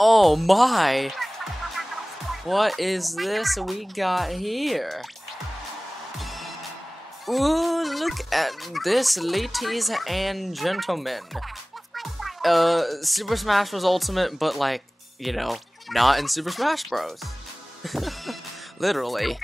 Oh my! What is this we got here? Ooh, look at this, ladies and gentlemen. Uh, Super Smash Bros. Ultimate, but like, you know, not in Super Smash Bros. Literally.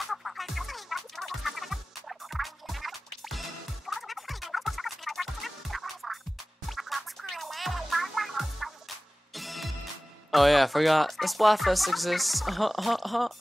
Oh yeah, I forgot. The Splatfest exists.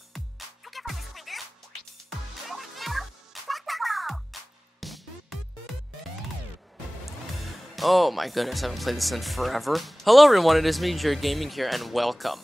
Oh my goodness, I haven't played this in forever. Hello everyone, it is me, Jared Gaming here, and welcome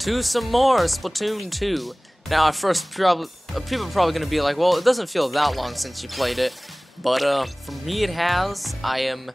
to some more Splatoon 2. Now, at first, uh, people are probably going to be like, well, it doesn't feel that long since you played it. But uh, for me, it has. I am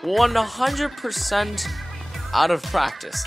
100% out of practice.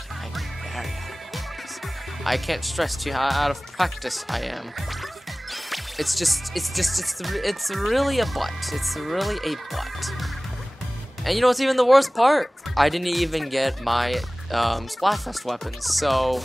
I can't stress to you how out of practice I am. It's just, it's just, it's, it's really a butt. It's really a butt. And you know what's even the worst part? I didn't even get my um, Splatfest weapons, so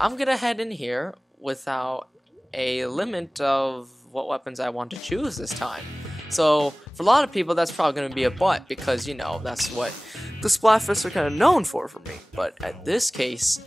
I'm gonna head in here without a limit of what weapons I want to choose this time. So for a lot of people, that's probably gonna be a butt because you know that's what the Splatfests are kind of known for for me. But at this case,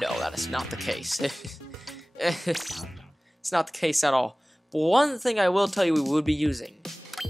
no, that is not the case. it's not the case at all. But one thing I will tell you we would be using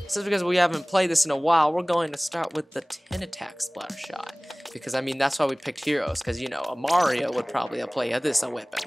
since because we haven't played this in a while, we're going to start with the Tentatek Splattershot. Because, I mean, that's why we picked heroes. Because, you know, a Mario would probably play this a weapon.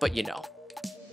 But, you know,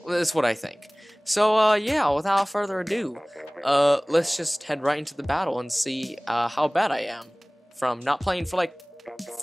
that's what I think. So, uh, yeah, without further ado, uh, let's just head right into the battle and see, uh, how bad I am. From not playing for, like,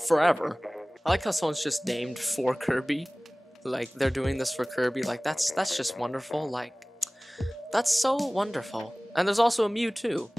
forever. I like how someone's just named for Kirby. Like, they're doing this for Kirby. Like, that's, that's just wonderful. Like, that's so wonderful. And there's also a Mew too.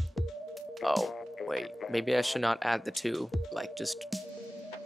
Oh, wait, maybe I should not add the two. Like, just,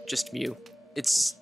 just Mew. It's,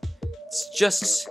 it's just,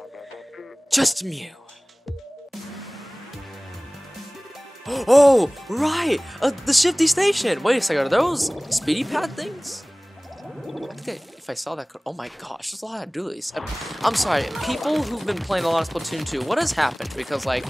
just Mew. Oh, right! Uh, the Shifty Station! Wait a second, are those Speedy Pad things? I think I, if I saw that oh my gosh, there's a lot of dualies. I, I'm sorry, people who've been playing a lot of Splatoon 2, what has happened? Because, like,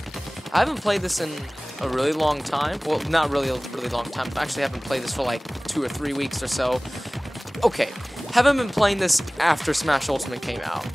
I haven't played this in a really long time. Well, not really a really long time. I actually haven't played this for like two or three weeks or so. Okay, haven't been playing this after Smash Ultimate came out.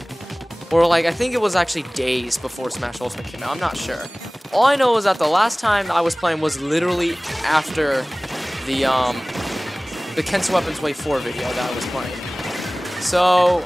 Or like, I think it was actually days before Smash Ultimate came out. I'm not sure. All I know is that the last time I was playing was literally after the, um, the Kensa Weapons Way 4 video that I was playing. So,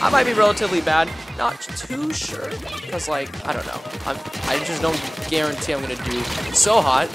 I might be relatively bad. Not too sure. Because, like, I don't know. I'm, I just don't guarantee I'm going to do so hot.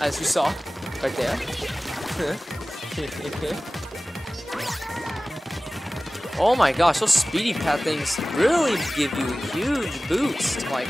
As you saw. Right there. oh my gosh, those speedy pad things really give you a huge boost. Like,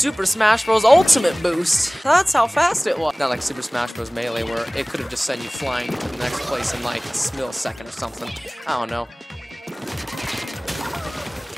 Super Smash Bros. Ultimate Boost. That's how fast it was. Not like Super Smash Bros. Melee, where it could have just sent you flying to the next place in like a millisecond or something. I don't know.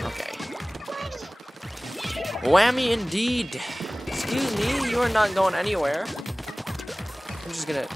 Okay. Whammy indeed. Excuse me, you are not going anywhere. I'm just gonna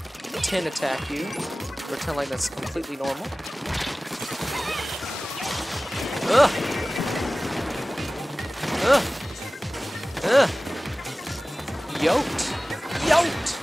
10 attack you. Pretend like that's completely normal. Ugh! Yoked! Yoked!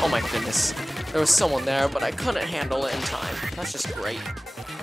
Oh my goodness. There was someone there, but I couldn't handle it in time. That's just great.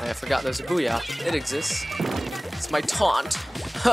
I forgot there's a Booyah. It exists. It's my taunt.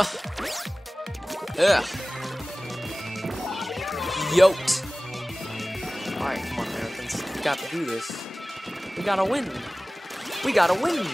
Ugh. Yoked. Alright, come on, Americans. We got to do this. We gotta win. We gotta win.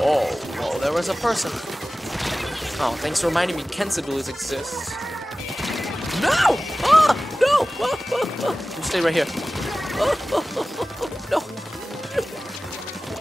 Oh, oh, there was a person. Oh, thanks for reminding me Kensa exists. exist. No! Ah! No! Ah, ah, ah. You stay right here. Ah, ah, ah, ah, no!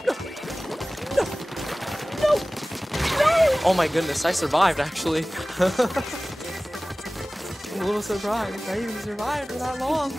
No! No! No! No! Oh my goodness, I survived actually. I'm a little surprised. I even survived for that long.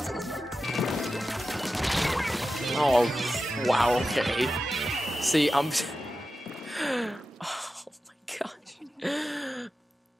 Oh, wow, okay. See, I'm...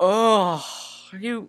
Oh, are you...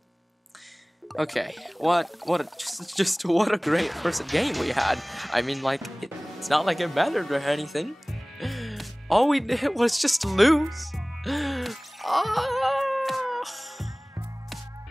Okay, what, what, a, just, just what a great first game we had. I mean, like, it, it's not like it mattered or anything. all we did was just lose. Ah.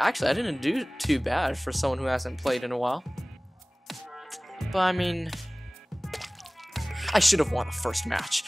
Actually, I didn't do too bad for someone who hasn't played in a while. But I mean, I should have won the first match.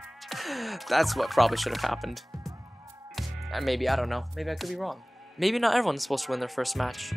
That's what probably should have happened. Uh, maybe, I don't know. Maybe I could be wrong. Maybe not everyone's supposed to win their first match.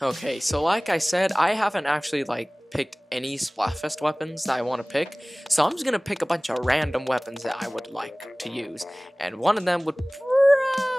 Okay, so like I said, I haven't actually like picked any Splatfest weapons that I want to pick, so I'm just gonna pick a bunch of random weapons that I would like to use, and one of them would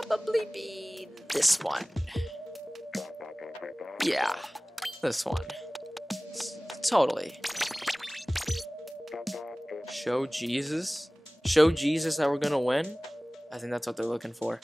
probably be this one. Yeah, this one. Totally. Show Jesus? Show Jesus that we're gonna win? I think that's what they're looking for.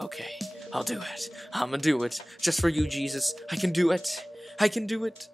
Okay. I'll do it. I'ma do it. Just for you, Jesus. I can do it. I can do it.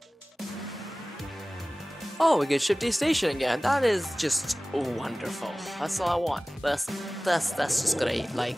Oh, we get Shifty Station again. That is just wonderful. That's all I want. That's that's that's just great. Like,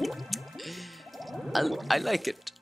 I I like it.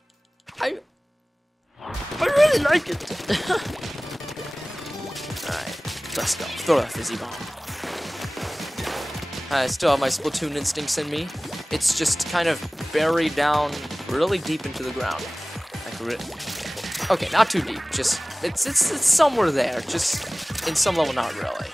I I really like it. Alright, let's go. Throw that fizzy bomb. I still have my Splatoon instincts in me. It's just kind of buried down really deep into the ground. Like, okay, not too deep. Just it's it's it's somewhere there. Just in some level, not really.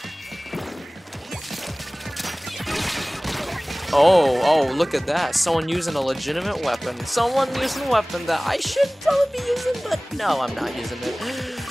Oh, oh, look at that. Someone using a legitimate weapon. Someone using a weapon that I should probably be using, but no, I'm not using it.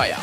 Oh, yeah.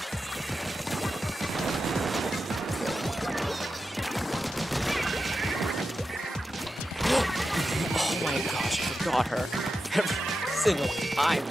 Forgot her. Every single time.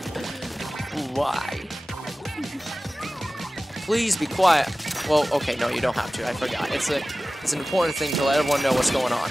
Why? Please be quiet. Well, okay, no, you don't have to. I forgot. It's a, it's an important thing to let everyone know what's going on.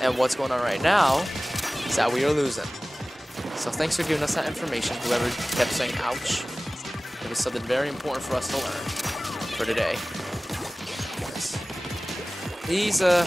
And what's going on right now is that we are losing. So thanks for giving us that information, whoever kept saying ouch. It was something very important for us to learn for today. These, uh,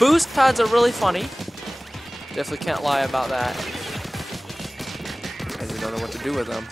boost pads are really funny. Definitely can't lie about that. I just don't know what to do with them.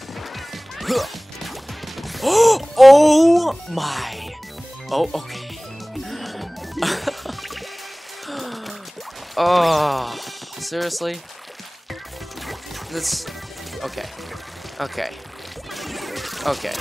oh my! Oh, okay. oh, seriously? This. Okay. Okay. Okay.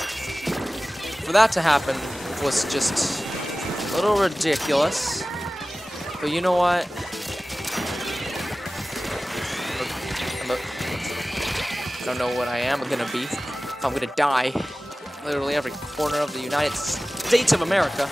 For that to happen was just a little ridiculous. But you know what? I don't know what I am gonna be. I'm gonna die. Literally every corner of the United States of America.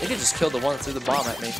They could just kill the one that threw the bomb at me.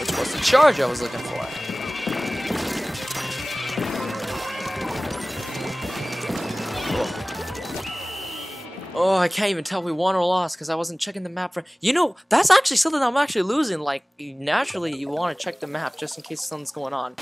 Which was the charge I was looking for. Oh, I can't even tell we won or lost because I wasn't checking the map for. You know, that's actually something I'm actually losing. Like, naturally, you want to check the map just in case something's going on.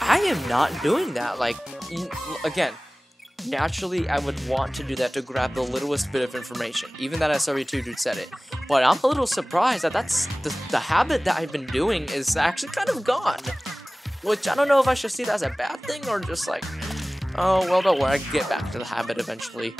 I am not doing that. Like, again, naturally, I would want to do that to grab the littlest bit of information. Even that SRE2 dude said it. But I'm a little surprised that that's the, the habit that I've been doing is actually kind of gone. Which I don't know if I should see that as a bad thing or just like, oh, well, don't worry, I get back to the habit eventually.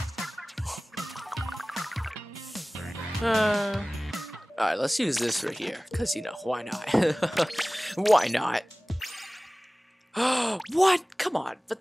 Uh, Alright, let's use this right here. Because, you know, why not? why not? what? Come on. But,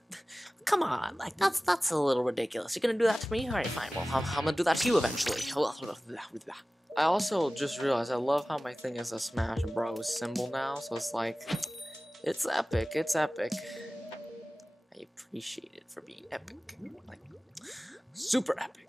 come on. Like, that's that's a little ridiculous. You're gonna do that to me? Alright, fine. Well, I'm, I'm, gonna do that to you eventually. I also just realized I love how my thing is a Smash Bros. symbol now. So it's like, it's epic. It's epic. I appreciate it for being epic. Like, super epic.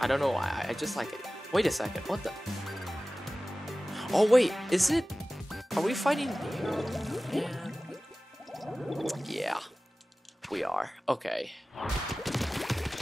I don't know why, I just like it. Wait a second, what the? Oh wait, is it? Are we fighting? Yeah, we are. Okay.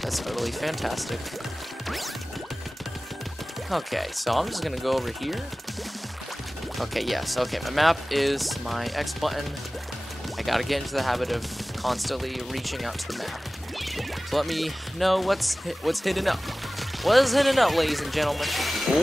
That's totally fantastic. Okay, so I'm just gonna go over here. Okay, yes, okay, my map is my X button. I gotta get into the habit of constantly reaching out to the map. So let me know what's what's hidden up. What is hitting up, ladies and gentlemen?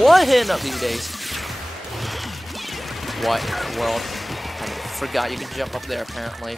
What hitting up these days? What in the world? I forgot you can jump up there, apparently.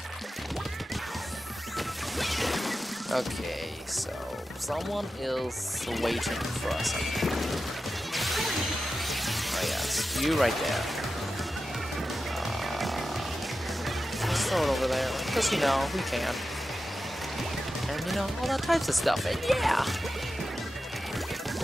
Okay, so someone is waiting for us. Oh yes, you right there. Uh, let's throw it over there, because you know, we can. And you know, all that types of stuff, and yeah!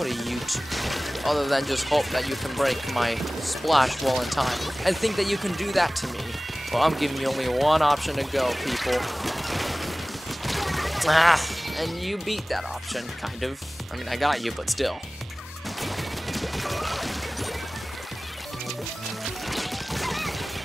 What you two? Other than just hope that you can break my splash wall in time, and think that you can do that to me. Well, I'm giving you only one option to go, people. Ah, and you beat that option, kind of. I mean, I got you, but still.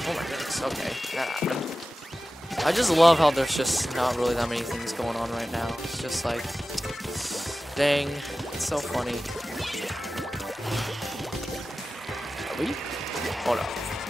Oh my goodness, okay, that happened. I just love how there's just not really that many things going on right now. It's just like, dang, it's so funny. Are we? Hold up.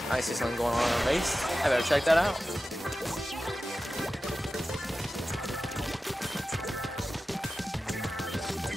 I see something going on in our base. I better check that out.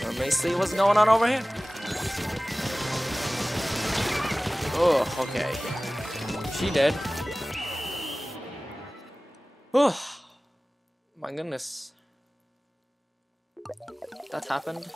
Let me see what's going on over here. Oh, okay. She dead. Oh, my goodness. That happened.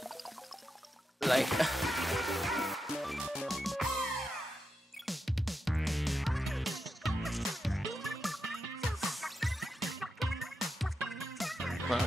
Like...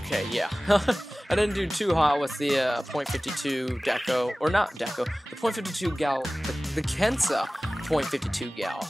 Okay, yeah. I didn't do too hot with the uh, .52 Deco, or not Deco, the .52 Gal, the, the Kensa .52 Gal.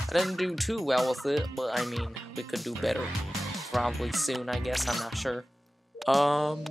I didn't do too well with it, but I mean, we could do better. Probably soon, I guess, I'm not sure. Um,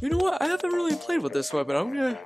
you know what, I haven't really played with this weapon, I'm gonna,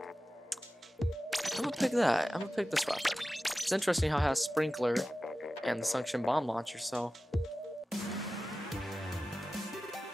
I'm gonna pick that, I'm gonna pick this weapon. It's interesting how it has Sprinkler and the Suction Bomb Launcher, so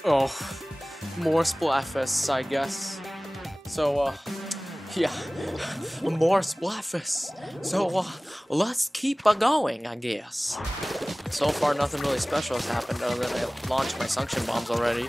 Oh, more Splatfests, I guess. So, uh, yeah, more Splatfests. So, uh, let's keep uh, going, I guess. So far, nothing really special has happened other than I launched my suction bombs already.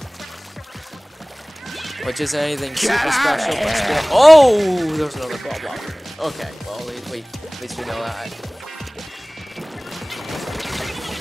Which isn't anything super special, but still. Oh, there's another problem. Okay, well, at least, we, at least we know that.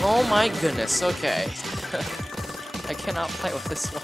Oh my goodness, okay. I cannot play with this one.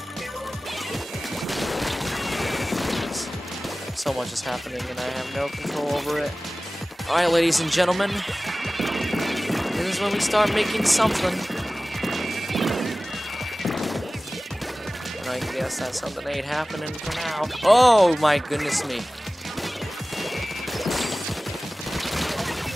So much is happening and I have no control over it. Alright, ladies and gentlemen. This is when we start making something. I guess that something ain't happening for now. Oh my goodness me.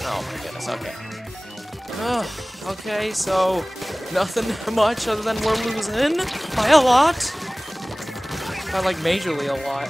Oh my goodness, okay. Okay, so nothing much other than we're losing by a lot. By like majorly a lot.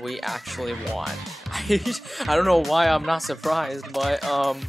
We actually won. I don't know why I'm not surprised, but um,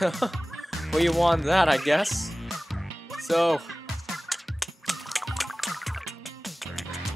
we won that, I guess. So,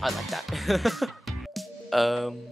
I like that. um,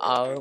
um,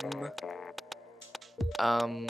um,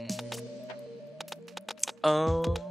um.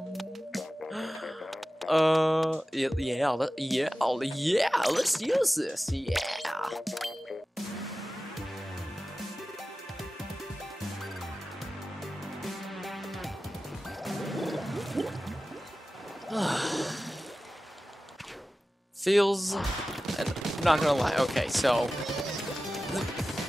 Uh, yeah, yeah, let, yeah, yeah, let's use this, yeah. Feels, I'm not gonna lie, okay, so, the,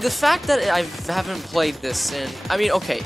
the fact that I haven't played this in, I mean, okay,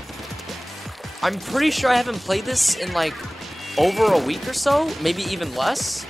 I'm pretty sure I haven't played this in, like, over a week or so, maybe even less,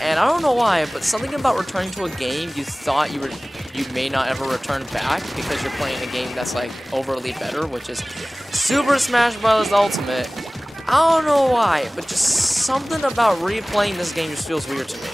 and I don't know why, but something about returning to a game you thought you were you may not ever return back because you're playing a game that's like overly better, which is Super Smash Bros. Ultimate. I don't know why, but just something about replaying this game just feels weird to me.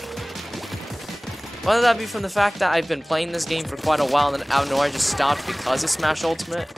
Whether that be from the fact that I've been playing this game for quite a while and then out of nowhere I just stopped because of Smash Ultimate,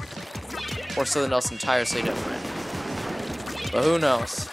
or something else entirely different. But who knows?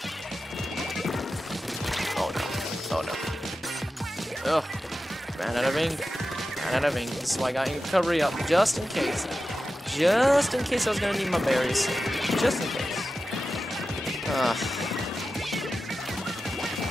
Oh no. Ugh. Ran out of ink. Ran out of ink. So I got in recovery up just in case. Just in case I was gonna need my berries. Just in case. Uh,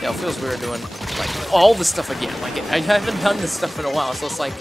yeah, it feels weird doing like all this stuff again. Like I haven't done this stuff in a while, so it's like,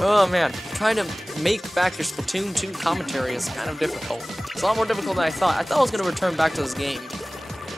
oh man, trying to make back your Splatoon 2 commentary is kind of difficult. It's a lot more difficult than I thought. I thought I was gonna return back to this game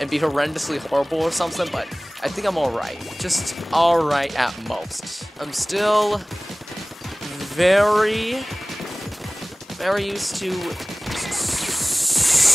and be horrendously horrible or something, but I think I'm alright. Just alright at most. I'm still very, very used to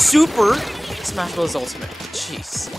Super Smash Bros. Ultimate. Jeez.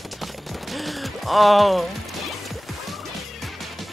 Oh.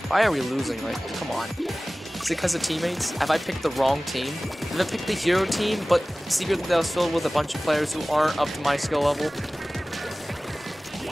Why are we losing? Like, come on. Is it because of teammates? Have I picked the wrong team? Did I pick the hero team, but secretly that was filled with a bunch of players who aren't up to my skill level?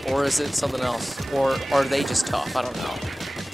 Or is it something else? Or are they just tough? I don't know.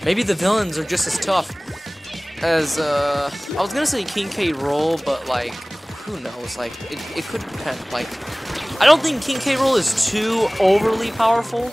Maybe the villains are just as tough as, uh... I was gonna say King K. Rool, but, like, who knows? Like, it, it could depend. Like, I don't think King K. Rool is too overly powerful.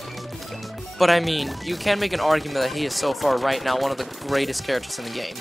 But I mean, you can make an argument that he is so far right now one of the greatest characters in the game.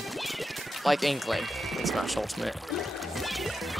Like Inkling in Smash Ultimate.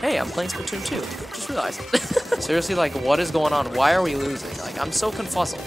Hey, I'm playing Splatoon 2. Just realized. Seriously, like, what is going on? Why are we losing? Like, I'm so confuzzled.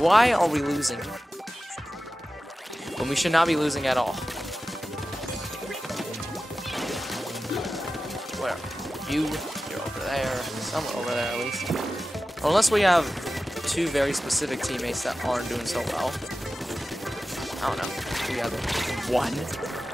Why are we losing? When we should not be losing at all. Where? You, you're over there. Somewhere over there, at least. Unless we have two very specific teammates that aren't doing so well. I don't know. We have one.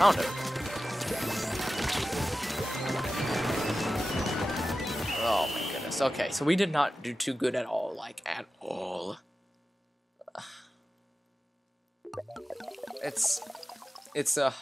Found him. Oh my goodness. Okay, so we did not do too good at all, like at all. It's it's uh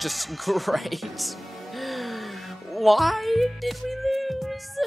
just great. Why did we lose?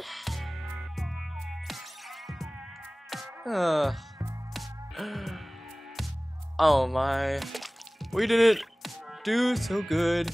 Uh. Oh my. We didn't do so good.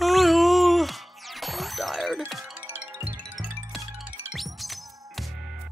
Oh, I'm tired.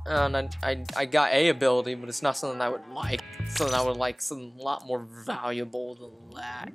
And I, I, I got a ability, but it's not something I would like. Something I would like, something a lot more valuable than that.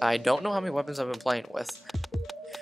I don't know how many weapons I've been playing with.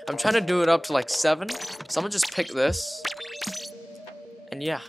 I'm trying to do it up to like seven. So I'm gonna just pick this. And yeah.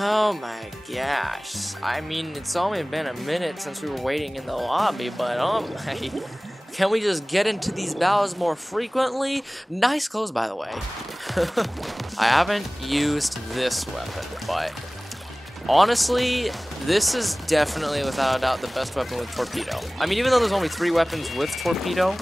Oh my gosh. I mean, it's only been a minute since we were waiting in the lobby, but oh my. Can we just get into these battles more frequently? Nice clothes, by the way. I haven't used this weapon, but honestly, this is definitely, without a doubt, the best weapon with Torpedo. I mean, even though there's only three weapons with Torpedo,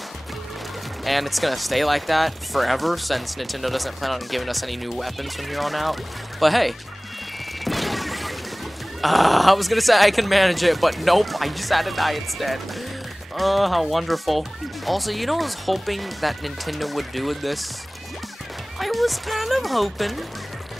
and it's gonna stay like that forever since Nintendo doesn't plan on giving us any new weapons from here on out. But hey, uh, I was gonna say I can manage it, but nope, I just had to die instead. Oh, how wonderful. Also, you know I was hoping that Nintendo would do with this? I was kind of hoping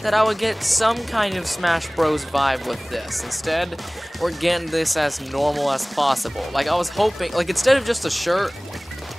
that I would get some kind of Smash Bros. vibe with this. Instead, we're getting this as normal as possible. Like, I was hoping, like, instead of just a shirt,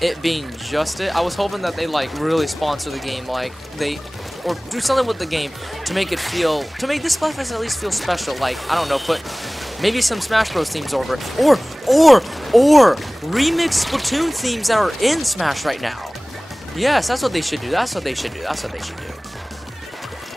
it being just it, I was hoping that they, like, really sponsor the game, like, they, or do something with the game to make it feel, to make this Splatfest at least feel special, like, I don't know, put maybe some Smash Bros. themes over or, or, or, remix Splatoon themes that are in Smash right now. Yes, that's what they should do, that's what they should do, that's what they should do.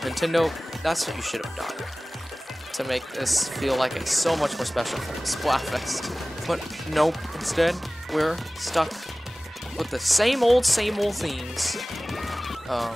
Nintendo, that's what you should have done. To make this feel like it's so much more special for Splatfest. But nope, instead, we're stuck with the same old, same old themes. Um,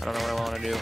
I don't know what I want to do.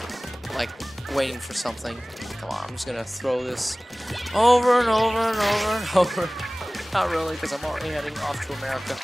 Like, waiting for something. Come on, I'm just gonna throw this over and over and over and over. Not really, because I'm already heading off to America.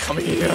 Come here.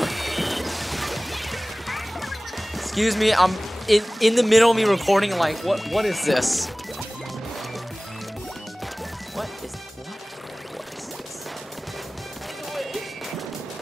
Excuse me, I'm in in the middle of me recording. Like, what what is this?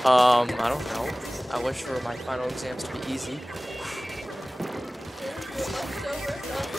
Um, I don't know. I wish for my final exams to be easy.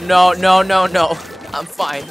No, no, no, no. I'm fine.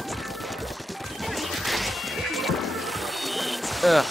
Ugh.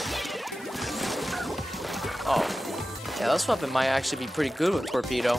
Oh. Yeah, this weapon might actually be pretty good with Torpedo.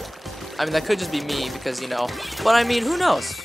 I mean, that could just be me because, you know. But I mean, who knows?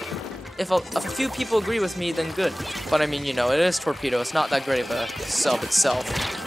if a, if a few people agree with me, then good. But I mean, you know, it is Torpedo. It's not that great of a sub itself.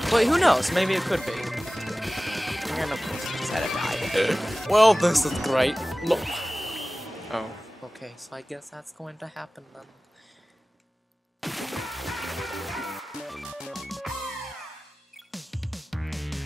But who knows? Maybe it could be. Well, this is great. Look. Oh, okay. So I guess that's going to happen then.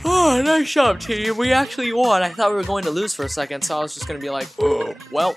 Oh, nice job, team. We actually won. I thought we were going to lose for a second, so I was just going to be like, oh, well,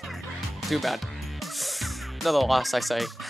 too bad. Another loss, I say.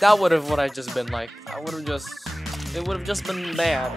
that would have what I just been like. I would have just, it would have just been bad.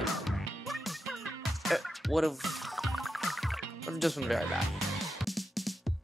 Would have, would have just been very bad.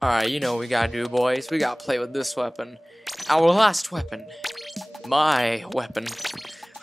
Alright, you know what we gotta do, boys. We gotta play with this weapon. Our last weapon. My weapon.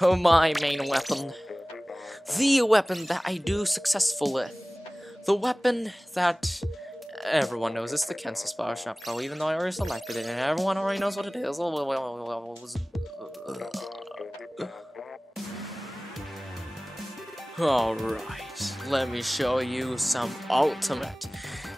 Oh, my main weapon the weapon that I do successful with. The weapon that everyone knows. It's the Kensa Splattershot Pro, even though I already selected it, and everyone already knows what it is. Alright, let me show you some Ultimate.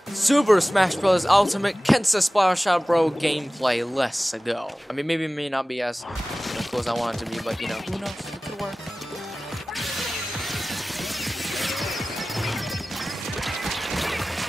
Super Smash Bros. Ultimate Kensa Splattershot Pro gameplay. Let's go. I mean, maybe it may not be as cool as I want it to be, but you know, who knows? It could work.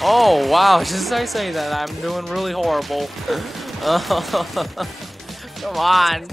Oh, wow, just as I say that, I'm doing really horrible. come on.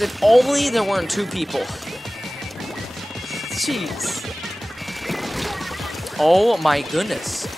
If only there weren't two people. Jeez. Oh my goodness.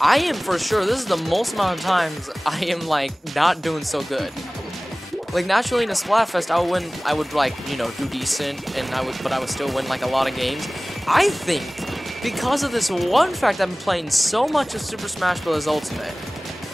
I am for sure, this is the most amount of times I am like not doing so good. Like naturally in a Splatfest, I would win. I would like you know do decent, and I would, but I would still win like a lot of games. I think because of this one fact, I've been playing so much of Super Smash Bros. Ultimate.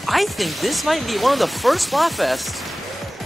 I think this might be one of the first Splatfests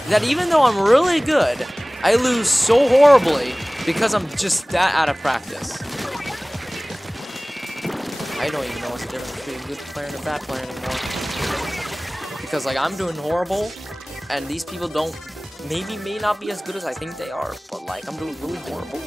that even though I'm really good, I lose so horribly because I'm just that out of practice. I don't even know what's the difference between a good player and a bad player anymore. Because like I'm doing horrible, and these people don't maybe may not be as good as I think they are, but like I'm doing really horrible.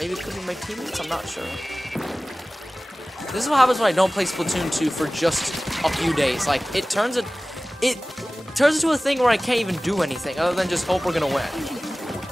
Maybe it could be my teammates, I'm not sure. This is what happens when I don't play Splatoon 2 for just a few days. Like it turns it it turns into a thing where I can't even do anything other than just hope we're gonna win.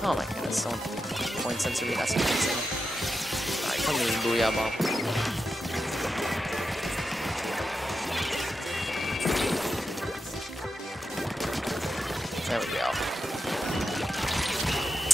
Oh my goodness, don't point sensor me, that's amazing. Alright, come here, Booyah Bomb. There we go.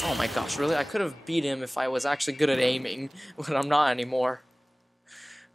Oh my gosh, really? I could have beat him if I was actually good at aiming, but I'm not anymore.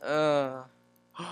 Uh,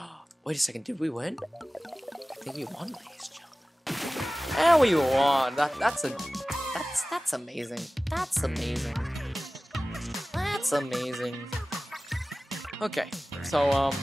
wait a second, did we win? I think we won, ladies and gentlemen. And we won. That that's a that's that's amazing. That's amazing. That's amazing. Okay, so um,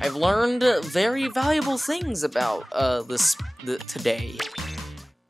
I've learned very valuable things about uh this the, today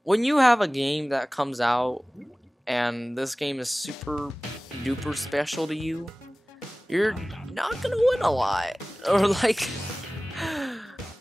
when you have a game that comes out and this game is super duper special to you, you're not gonna win a lot. Or like,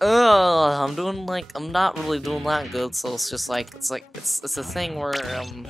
uh, I'm doing like I'm not really doing that good. So it's just like it's like it's it's a thing where um,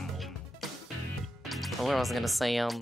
what was I gonna say? Um,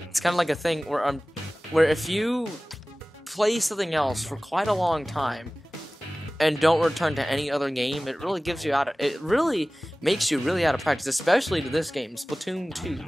it's kind of like a thing where I'm where if you play something else for quite a long time and don't return to any other game, it really gives you out of, it really makes you really out of practice, especially to this game, Splatoon 2.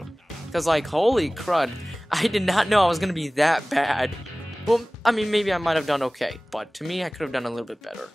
Because, like, holy crud, I did not know I was going to be that bad. Well, I mean, maybe I might have done okay, but to me, I could have done a little bit better.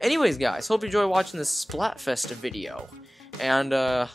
Anyways, guys, hope you enjoy watching this Splatfest video. And, uh,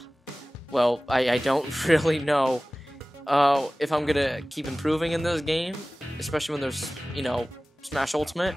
well, I, I don't really know uh, if I'm to keep improving in this game, especially when there's, you know, Smash Ultimate.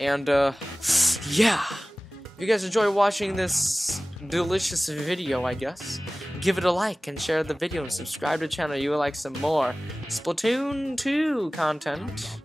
And, uh, yeah. If you guys enjoy watching this delicious video, I guess, give it a like and share the video and subscribe to the channel you would like some more Splatoon 2 content.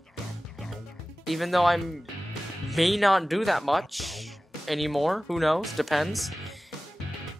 Even though I may not do that much anymore, who knows, depends.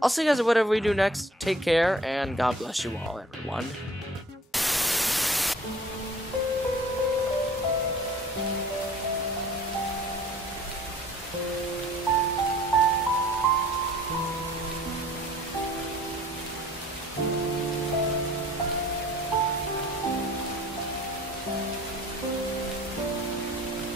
I'll see you guys at whatever we do next. Take care, and God bless you all, everyone.